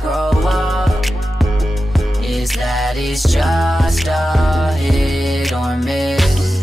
grow up is that it's just a hit or miss.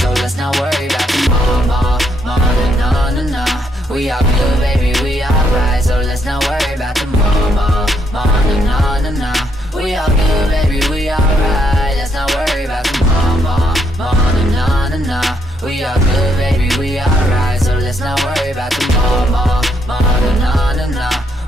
So let's not worry about the mama, mama, na na na. We all good, baby, we alright. So let's not worry about the mama, mama, na na na. We all good, baby, we alright. Let's not worry about the mama, mama, na na na. We all good, baby, we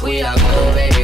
We are good, baby.